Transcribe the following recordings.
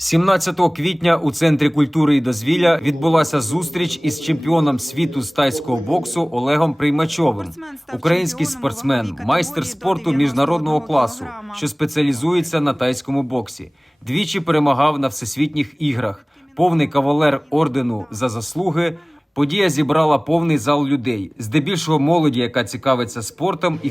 17 квітня у центрі культури і дозвілля відбулася зустріч із чемпіоном світу з тайського боксу Олегом Приймачовим. Український спортсмен, майстер спорту міжнародного класу, що спеціалізується на тайському боксі. Двічі перемагав на всесвітніх іграх. Повний кавалер ордену за заслуги. Подія зібрала повний зал людей, здебільшого молоді, яка цікавиться спортом і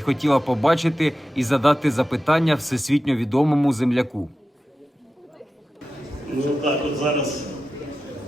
хотіла побачити і задати запитання всесвітньо відомому земляку. Ну так, от зараз.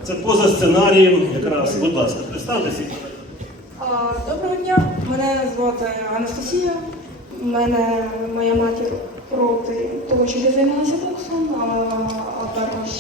Це поза сценарієм якраз. Будь ласка, представтеся. Доброго дня, мене звати Анастасія. У мене моя матір проти того, щоб я займалася боксом, а, а також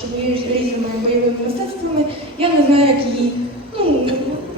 різними бойовими мистецтвами. Я не знаю, як її ну,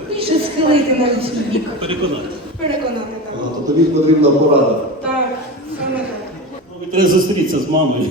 більше схилити на людський бік. Переконати. Переконати А, так. то тобі потрібна порада. Так, саме так. Ви треба зустрітися з мамою.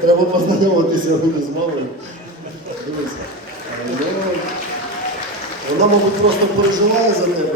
Треба познайомитися з мамою. Ну, Вона, мабуть, просто переживає за тебе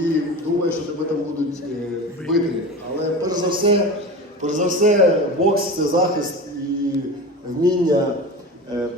і думає, що тебе там будуть е, бити. Але перш за все, перш за все, бокс це захист і вміння, е,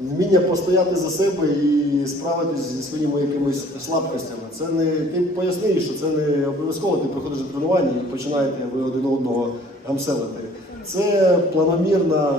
вміння постояти за себе і справитись зі своїми якимись слабкостями. Це не ти поясни, що це не обов'язково. Ти приходиш до тренування і починаєте ви один одного гамселити. Це планомірна,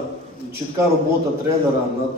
чітка робота тренера над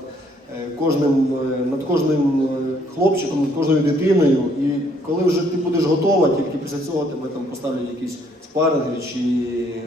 е, кожним, е, над кожним е, хлопчиком, над кожною дитиною. І коли вже ти будеш готова, тільки після цього тебе там поставлять якісь спаринги чи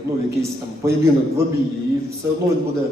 ну, якийсь там поєдинок в обій. І все одно він буде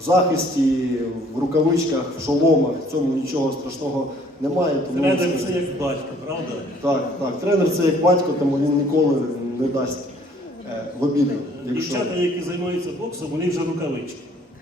в захисті, в рукавичках, в шоломах. В цьому нічого страшного немає. Тому Тренер це як батько, правда? так, так. Тренер це як батько, тому він ніколи не дасть в обіду. Якщо... Дівчата, які займаються боксом, вони вже рукавички.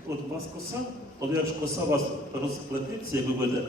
От у вас коса, от якщо коса вас розплетиться, як ви будете,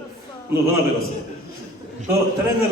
ну вона виросте, то тренер,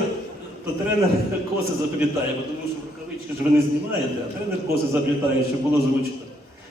то тренер коси заплітає, бо тому що рукавички ж ви не знімаєте, а тренер коси заплітає, щоб було зручно.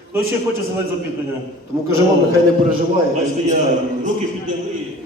Хто ще хоче задати запитання? Тому каже, вам нехай не переживає. Бачите, я руки підняли.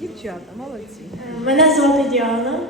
Дівчата, молодці. Мене звати Діана.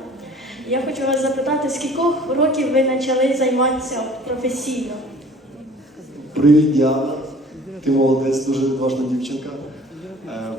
Я хочу вас запитати, з кількох років ви почали займатися професійно? Привіт, Діана. Ти молодець, дуже відважна дівчинка. Е,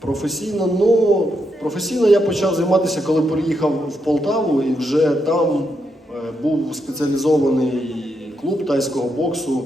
Професійно, ну, професійно я почав займатися, коли переїхав в Полтаву, і вже там е, був спеціалізований клуб тайського боксу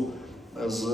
е, з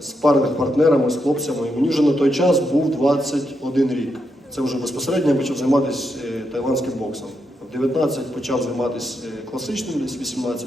спарних партнерами, з хлопцями. І мені вже на той час був 21 рік. Це вже безпосередньо я почав займатися тайландським боксом. В 19 почав займатися е, класичним, десь 18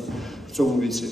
в цьому віці.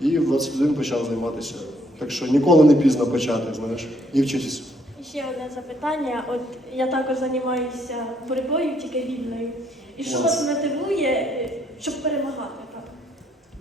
І в 21 почав займатися. Так що ніколи не пізно почати, знаєш, і вчитися. І ще одне запитання. От я також займаюся боротьбою, тільки вільною. І що вас мотивує, е, щоб перемагати? Так?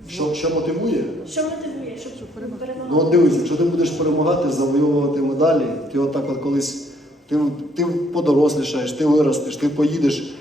Що, що мотивує? Що мотивує, щоб перемагати? Ну от дивись, якщо ти будеш перемагати, завоювати медалі, ти отак от колись ти, ти подорослішаєш, ти виростеш, ти поїдеш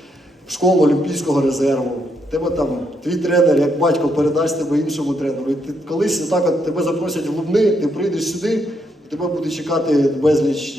школу Олімпійського резерву. Тебе там твій тренер, як батько, передасть тебе іншому тренеру. І ти колись отак от тебе запросять в Лубни, ти прийдеш сюди, і тебе буде чекати безліч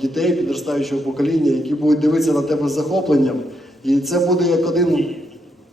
дітей підростаючого покоління, які будуть дивитися на тебе з захопленням. І це буде як один,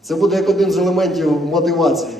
це буде як один з елементів мотивації.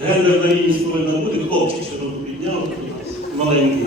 Гендерна рівність повинна бути, хлопчик що підняв, маленький.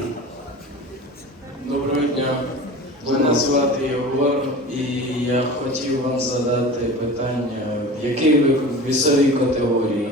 Мене звати Єгор, і я хотів вам задати питання, в якій ви вісовій категорії?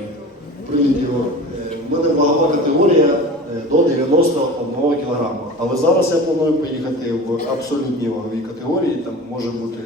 Привіт, Ігор. Е, В мене вагова категорія е, до 91 кг. Але зараз я планую поїхати в абсолютній ваговій категорії, там може бути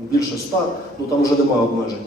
більше 100, ну там вже немає обмежень.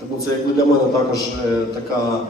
Тому це якби для мене також е, така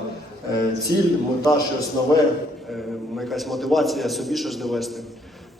е, ціль, мета, щось нове, е, якась мотивація собі щось довести.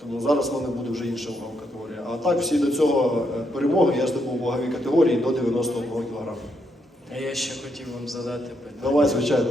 Тому зараз в мене буде вже інша категорія. А так всі до цього е, перемоги я здобув в ваговій категорії до 91 кг. А я ще хотів вам задати питання. Давай, звичайно.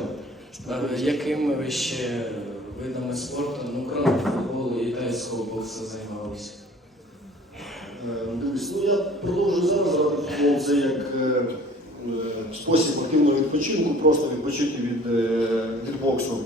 Якими ви ще видами спорту, ну крім футболу і тайського боксу займалися? Е, Дивись, ну я продовжую зараз грати футбол. Це як е, е, спосіб активного відпочинку, просто відпочити від, е, від боксу.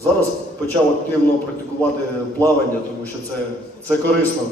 Зараз почав активно практикувати плавання, тому що це, це корисно.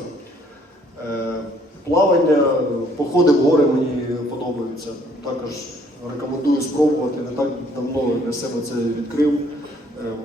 Е, Плавання, походи в гори мені подобаються. Також рекомендую спробувати. Не так давно для себе це відкрив. Е,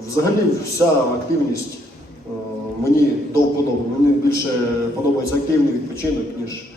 Взагалі вся активність Е, Мені до вподоби. Мені більше подобається активний відпочинок, ніж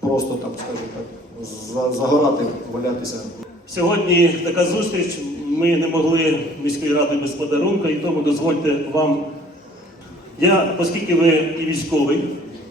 просто там, скажімо так, загорати, валятися. Сьогодні така зустріч. Ми не могли міської ради без подарунка, і тому дозвольте вам. Я, оскільки ви і військовий,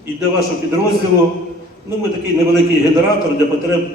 і для вашого підрозділу, ну ми такий невеликий генератор для потреб.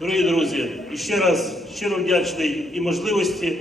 Дорогі друзі, і ще раз щиро вдячний і можливості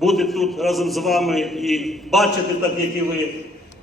бути тут разом з вами і бачити, так як і ви,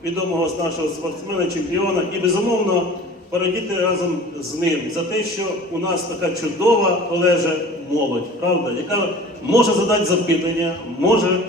відомого з нашого спортсмена, чемпіона, і безумовно порадіти разом з ним за те, що у нас така чудова Олеже молодь, правда, яка може задати запитання, може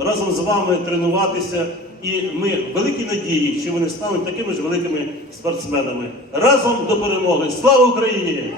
разом з вами тренуватися. І ми в великій надії, що вони стануть такими ж великими спортсменами. Разом до перемоги! Слава Україні!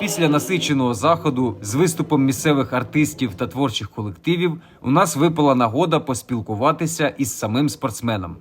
Після насиченого заходу з виступом місцевих артистів та творчих колективів у нас випала нагода поспілкуватися із самим спортсменом.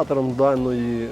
Ініціатором даної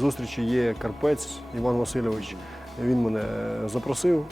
зустрічі є Карпець Іван Васильович. Він мене запросив,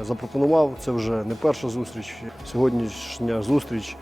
е, запропонував. Це вже не перша зустріч. Сьогоднішня зустріч,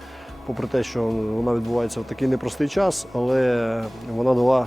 попри те, що вона відбувається в такий непростий час, але вона дала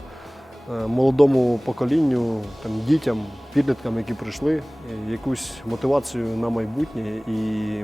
е, молодому поколінню, там, дітям, підліткам, які прийшли, е, якусь мотивацію на майбутнє і,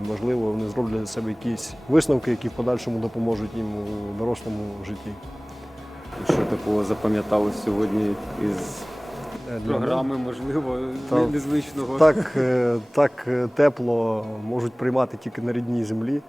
можливо, вони зроблять для себе якісь висновки, які в подальшому допоможуть їм у дорослому житті. Що такого запам'яталось сьогодні із програми, можливо, Та- незвичного? Так, е, так е, тепло можуть приймати тільки на рідній землі.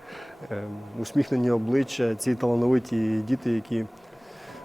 Е, Усміхнені обличчя, ці талановиті діти, які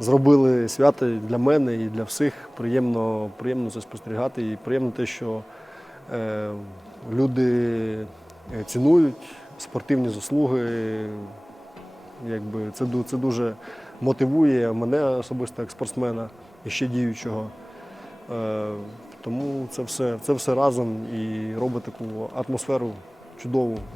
зробили свято для мене і для всіх. Приємно, приємно це спостерігати. І приємно те, що е, люди цінують спортивні заслуги. Якби це, це дуже мотивує мене особисто як спортсмена і ще діючого. Е, Тому це все, це все разом і робить таку атмосферу чудову,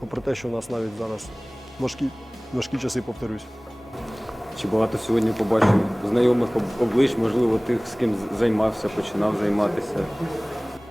попри те, що у нас навіть зараз важкі, важкі часи, повторюсь. Чи багато сьогодні побачив знайомих об- облич, можливо, тих, з ким займався, починав займатися?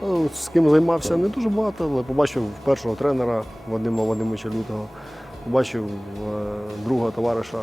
Ну, З ким займався не дуже багато, але побачив першого тренера Вадима Вадимовича Лютого, побачив е, другого товариша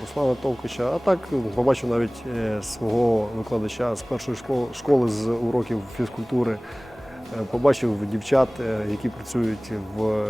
Руслана Товкича, а так побачив навіть е, свого викладача з першої школи, з уроків фізкультури. Е, Побачив дівчат, які працюють в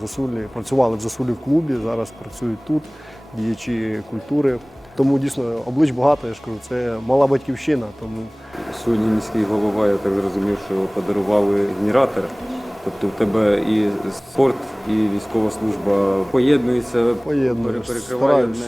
Засулі, працювали в Засулі в клубі, зараз працюють тут, діячі культури. Тому дійсно облич багато, я ж кажу, це мала батьківщина. Тому Сьогодні міський голова, я так зрозумів, що подарували генератор. Тобто в тебе і спорт, і військова служба поєднуються, Поєдную, стараюсь.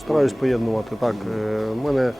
Стараюсь поєднувати. Так, е, у мене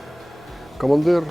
командир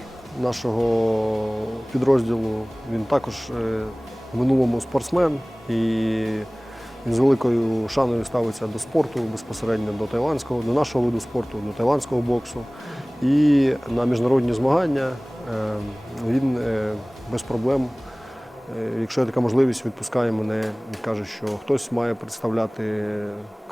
нашого підрозділу, він також е, в минулому спортсмен і він з великою шаною ставиться до спорту безпосередньо до тайландського, до нашого виду спорту, до тайландського боксу. І на міжнародні змагання е, він е, без проблем Е, Якщо є така можливість, відпускає мене і каже, що хтось має представляти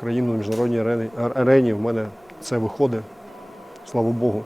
країну на міжнародній арені. арені. В мене це виходить, слава Богу.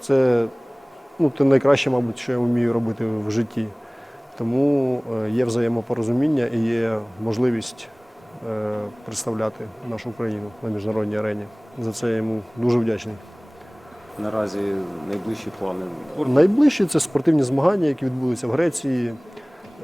Це ну, те найкраще, мабуть, що я вмію робити в житті. Тому е, є взаємопорозуміння і є можливість е, представляти нашу країну на міжнародній арені. За це я йому дуже вдячний. Наразі найближчі плани. Найближчі це спортивні змагання, які відбудуться в Греції е,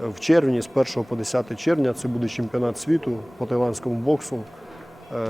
в червні, з 1 по 10 червня. Це буде чемпіонат світу по тайландському боксу. Е,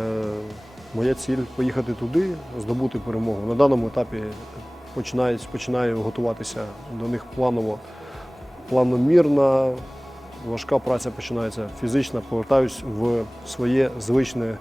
Моя ціль поїхати туди, здобути перемогу. На даному етапі починаю, починаю готуватися до них планово, планомірно. Важка праця починається фізична, повертаюсь в своє звичне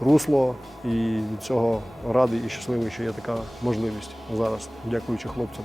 русло і від цього радий і щасливий, що є така можливість зараз, дякуючи хлопцям.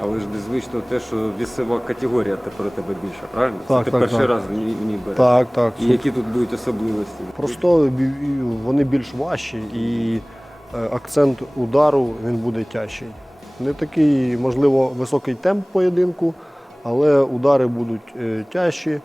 Але ж незвично те, що вісова категорія тепер у тебе більша, правильно? Так, Це ти так, перший так. раз в ній, в ній береш. Так, так. І які тут будуть особливості? Просто бі- і вони більш важчі і е, акцент удару він буде тяжчий. Не такий, можливо, високий темп поєдинку, але удари будуть е, тяжчі.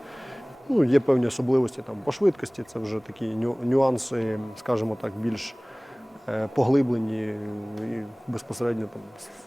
Ну, є певні особливості там, по швидкості, це вже такі ню- нюанси, скажімо так, більш поглиблені. І безпосередньо там,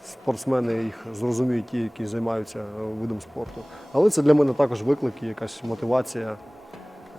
спортсмени їх зрозуміють ті, які займаються е, видом спорту. Але це для мене також виклик і якась мотивація.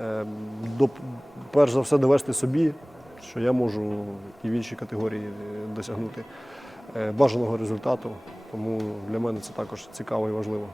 Е, до, перш за все довести собі, що я можу і в іншій категорії е, досягнути е, бажаного результату. Тому для мене це також цікаво і важливо.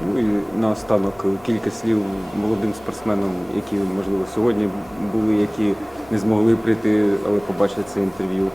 Ну і наостанок кілька слів молодим спортсменам, які, можливо, сьогодні були, які не змогли прийти, але побачать це інтерв'ю.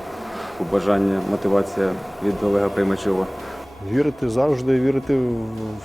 Побажання, мотивація від Олега Приймачова. Вірити завжди, вірити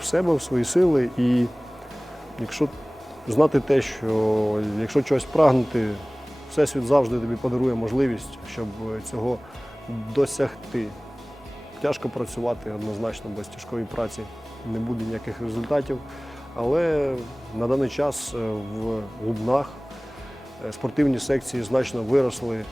в себе, в свої сили. І якщо знати те, що якщо чогось прагнути, Всесвіт завжди тобі подарує можливість, щоб цього досягти. Тяжко працювати однозначно, без тяжкої праці не буде ніяких результатів. Але на даний час е, в Лубнах е, спортивні секції значно виросли,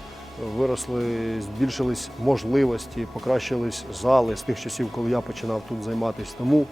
виросли, збільшились можливості, покращились зали з тих часів, коли я починав тут займатися. Тому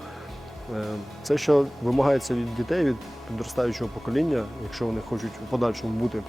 е, це, що вимагається від дітей, від підростаючого покоління, якщо вони хочуть у подальшому бути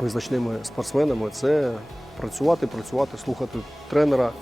визначними спортсменами, це працювати, працювати, слухати тренера,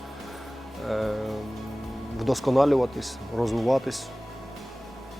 вдосконалюватись, розвиватись.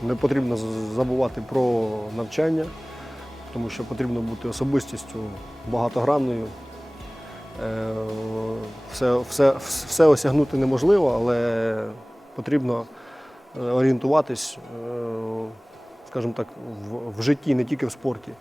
Не потрібно забувати про навчання, тому що потрібно бути особистістю багатогранною. Е, Все, все, все осягнути неможливо, але потрібно е, орієнтуватись, е, скажімо так, в, в житті, не тільки в спорті.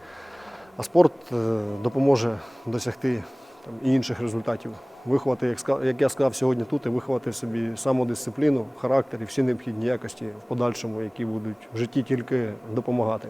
А спорт допоможе досягти там, і інших результатів. Виховати, як, я сказав сьогодні тут, і виховати собі самодисципліну, характер і всі необхідні якості в подальшому, які будуть в житті тільки допомагати.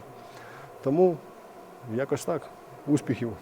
Тому якось так. Успіхів!